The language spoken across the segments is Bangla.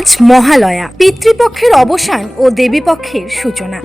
আজ মহালয়া, পিতৃপক্ষের অবসান ও দেবীপক্ষের সূচনা।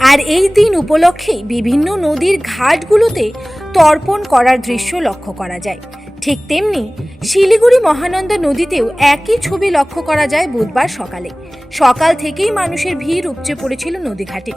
আর এই দিন উপলক্ষে বিভিন্ন নদীর ঘাটগুলোতে তর্পণ করার দৃশ্য লক্ষ্য করা যায়। ঠিক তেমনি শিলিগুড়ি মহানন্দা নদীতেও একই ছবি লক্ষ্য করা যায় বুধবার সকালে। সকাল থেকেই মানুষের ভিড় উপচে পড়েছিল নদীঘাটে।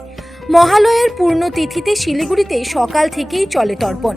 মহালয়ার পূর্ণ তিথিতে শিলিগুড়িতে সকাল থেকেই চলে তর্পণ।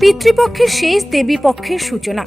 পিতৃপক্ষের শেষ দেবীপক্ষের সূচনা।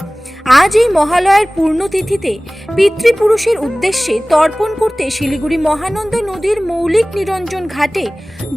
আজ এই মহালয়ার পূর্ণতিথিতে পিতৃপুরুষের উদ্দেশ্যে তর্পণ করতে শিলিগুড়ি মহানন্দ নদীর মৌলিক নিরঞ্জন ঘাটে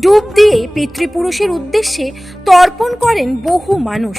ডুব দিয়ে পিতৃপুরুষের উদ্দেশ্যে তর্পণ করেন বহু মানুষ।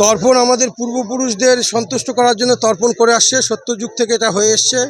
তর্পণ আমাদের পূর্বপুরুষদের সন্তুষ্ট করার জন্য তর্পণ করে আসছে। সত্যযুগ থেকে এটা হয়ে এসছে।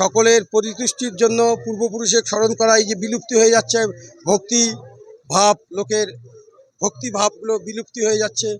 সকলের পরিতুষ্টির জন্য পূর্বপুরুষের স্মরণ করা এই যে বিলুপ্তি হয়ে যাচ্ছে, ভক্তি ভাব, লোকের ভক্তি ভাবগুলো বিলুপ্তি হয়ে যাচ্ছে।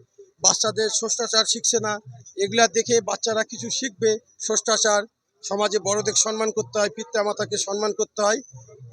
বাচ্চাদের ষষ্ঠাচার শিখছে না। এগুলা দেখে বাচ্চারা কিছু শিখবে। ষষ্ঠাচার সমাজে বড়দের সম্মান করতে হয়, পিতামাতাকে সম্মান করতে হয়।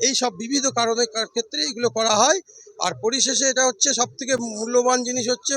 এই সব বিবিধ কারণের ক্ষেত্রে এগুলো করা হয়। আর পরিশেষে এটা হচ্ছে সবথেকে মূল্যবান জিনিস হচ্ছে,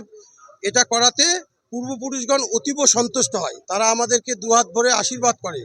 এটা করাতে পূর্বপুরুষগণ অতীব সন্তুষ্ট হয়। তারা আমাদেরকে দুহাত ভরে আশীর্বাদ করে।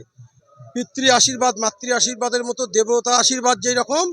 পিতৃ আশীর্বাদ, মাতৃ আশীর্বাদের মতো দেবতা আশীর্বাদ যেই রকম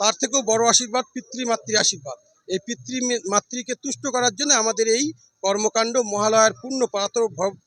তার থেকেও বড় আশীর্বাদ পিতৃ মাতৃ আশীর্বাদ। এই পিতৃ মাতৃকে তুষ্ট করার জন্য আমাদের এই কর্মকাণ্ড মহালয়ার পূর্ণ প্রাত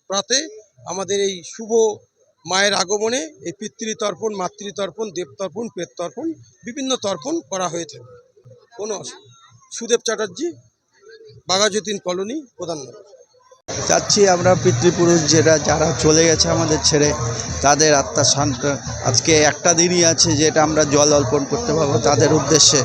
প্রাতে আমাদের এই শুভ মায়ের আগমনে এই পিতৃতর্পণ, মাতৃতর্পণ, দেবতর্পণ, প্রেততর্পণ বিভিন্ন তর্পণ করা হয়ে থাকে। কোনো সুদেব চ্যাটার্জি, বাঘাযতীন কলোনি প্রধাননগর চাচ্ছি আমরা পিতৃপুরুষ যেটা, যারা চলে গেছে আমাদের ছেড়ে, তাদের আত্মা শান্ত। আজকে একটা দিনই আছে যেটা আমরা জল অর্পণ করতে পারব তাদের উদ্দেশ্যে।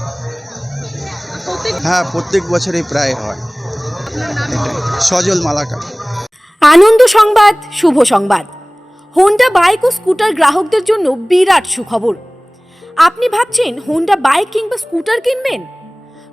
হ্যাঁ প্রত্যেক বছরই প্রায় হয়। সজল মালাকা। আনন্দ সংবাদ, শুভ সংবাদ। হোন্ডা বাইক ও স্কুটার গ্রাহকদের জন্য বিরাট সুখবর। আপনি ভাবছেন হোন্ডা বাইক কিংবা স্কুটার কিনবেন?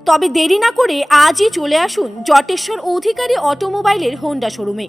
তবে দেরি না করে আজই চলে আসুন জটেশ্বর অধিকারী অটোমোবাইলের হোন্ডা শোরুমে।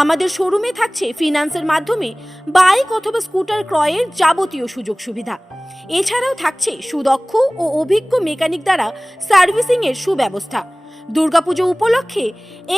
আমাদের শোরুমে থাকছে ফিনান্সের মাধ্যমে বাইক অথবা স্কুটার ক্রয়ের যাবতীয় সুযোগ সুবিধা। এছাড়াও থাকছে সুদক্ষ ও অভিজ্ঞ মেকানিক দ্বারা সার্ভিসিংয়ের সুব্যবস্থা। দুর্গাপুজো উপলক্ষে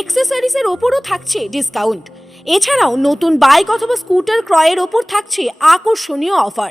এক্সেসরিজের ওপরও থাকছে ডিসকাউন্ট। এছাড়াও নতুন বাইক অথবা স্কুটার ক্রয়ের ওপর থাকছে আকর্ষণীয় অফার।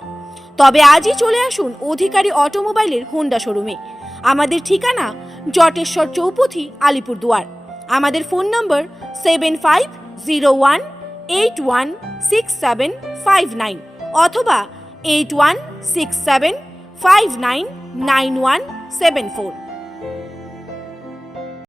তবে আজই চলে আসুন অধিকারী অটোমোবাইলের হোন্ডা শোরুমে। আমাদের ঠিকানা জটেশ্বর চৌপথি, আলিপুরদুয়ার। আমাদের phone number seven five zero one eight one six seven five nine অথবা eight one six seven five nine nine one seven four